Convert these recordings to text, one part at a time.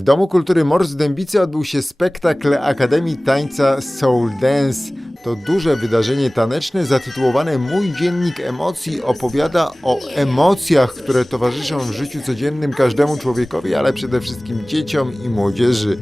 W Domu Kultury Mors w Dębicy odbył się spektakl Akademii Tańca Soul Dance. To duże wydarzenie taneczne zatytułowane Mój dziennik emocji opowiada o emocjach, które towarzyszą w życiu codziennym każdemu człowiekowi, ale przede wszystkim dzieciom i młodzieży.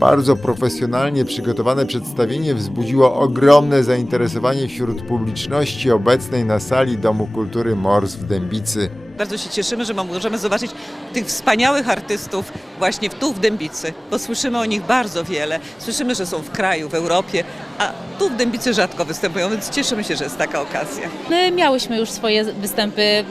Bardzo profesjonalnie przygotowane przedstawienie wzbudziło ogromne zainteresowanie wśród publiczności obecnej na sali Domu Kultury Mors w Dębicy. Bardzo się cieszymy, że możemy zobaczyć tych wspaniałych artystów właśnie w- tu w Dębicy, bo słyszymy o nich bardzo wiele. Słyszymy, że są w kraju, w Europie, a tu w Dębicy rzadko występują, więc cieszymy się, że jest taka okazja. My miałyśmy już swoje występy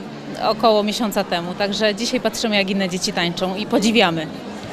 około miesiąca temu, także dzisiaj patrzymy jak inne dzieci tańczą i podziwiamy.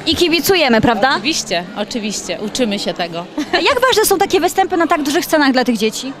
I kibicujemy, prawda? Oczywiście, oczywiście, uczymy się tego. A Jak ważne są takie występy na tak dużych scenach dla tych dzieci?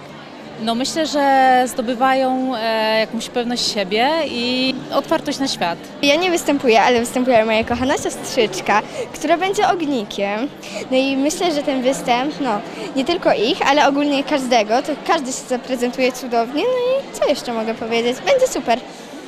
No myślę, że zdobywają e, jakąś pewność siebie i otwartość na świat. Ja nie występuję, ale występuje moja kochana siostrzyczka, która będzie ognikiem. No i myślę, że ten występ, no nie tylko ich, ale ogólnie każdego, to każdy się zaprezentuje cudownie. No i co jeszcze mogę powiedzieć? Będzie super.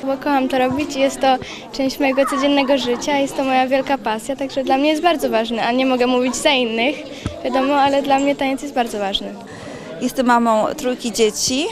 Bo kocham to robić i jest to część mojego codziennego życia, jest to moja wielka pasja, także dla mnie jest bardzo ważne, a nie mogę mówić za innych, wiadomo, ale dla mnie taniec jest bardzo ważny. Jestem mamą trójki dzieci,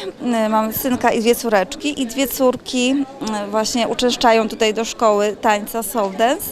y, mam synka i dwie córeczki i dwie córki y, właśnie uczęszczają tutaj do szkoły tańca soul dance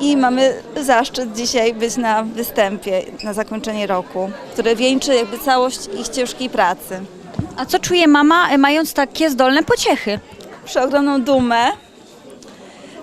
i mamy zaszczyt dzisiaj być na występie na zakończenie roku, które wieńczy jakby całość ich ciężkiej pracy. A co czuje mama, e, mając takie zdolne pociechy? Przeogromną dumę,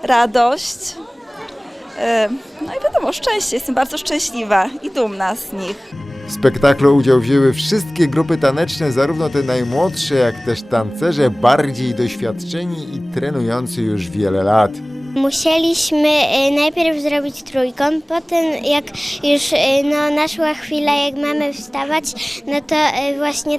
radość, y, no i wiadomo szczęście, jestem bardzo szczęśliwa i dumna z nich. W spektaklu udział wzięły wszystkie grupy taneczne, zarówno te najmłodsze, jak też tancerze bardziej doświadczeni i trenujący już wiele lat. Musieliśmy e, najpierw zrobić trójkąt, potem jak już e, no, naszła chwila, jak mamy wstawać, no to e, właśnie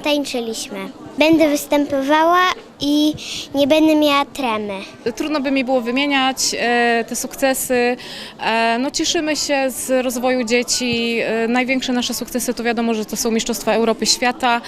tańczyliśmy. Będę występowała i nie będę miała tremy. Trudno by mi było wymieniać e, te sukcesy. E, no, cieszymy się z rozwoju dzieci. E, największe nasze sukcesy to wiadomo, że to są Mistrzostwa Europy Świata,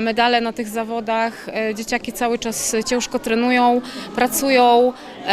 medale na tych zawodach. Dzieciaki cały czas ciężko trenują, pracują,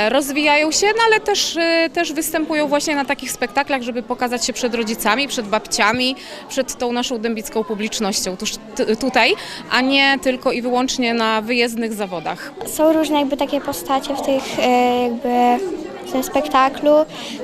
rozwijają się, no ale też, też występują właśnie na takich spektaklach, żeby pokazać się przed rodzicami, przed babciami, przed tą naszą dębicką publicznością tuż, tutaj, a nie tylko i wyłącznie na wyjezdnych zawodach. Są różne jakby takie postacie w tych e, jakby w tym spektaklu,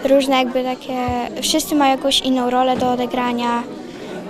różne jakby takie, wszyscy mają jakąś inną rolę do odegrania.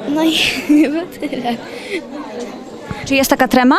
No i chyba tyle. Czy jest taka trema?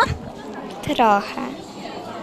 Trochę.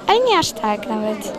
Ale nie aż tak nawet.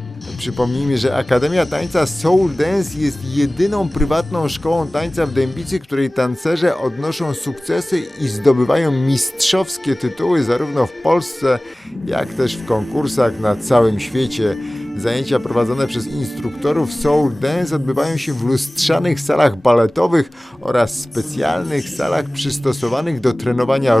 Przypomnijmy, że Akademia Tańca Soul Dance jest jedyną prywatną szkołą tańca w Dębicy, której tancerze odnoszą sukcesy i zdobywają mistrzowskie tytuły zarówno w Polsce, jak też w konkursach na całym świecie. Zajęcia prowadzone przez instruktorów Soul Dance odbywają się w lustrzanych salach baletowych oraz specjalnych salach przystosowanych do trenowania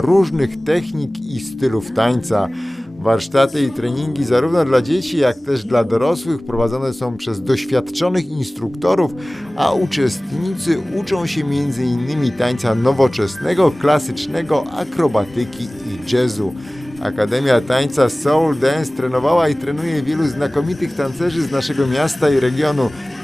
różnych technik i stylów tańca. Warsztaty i treningi zarówno dla dzieci, jak też dla dorosłych prowadzone są przez doświadczonych instruktorów, a uczestnicy uczą się m.in. tańca nowoczesnego, klasycznego, akrobatyki i jazzu. Akademia Tańca Soul Dance trenowała i trenuje wielu znakomitych tancerzy z naszego miasta i regionu,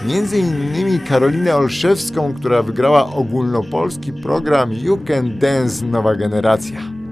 m.in. Karolinę Olszewską, która wygrała ogólnopolski program You Can Dance Nowa Generacja.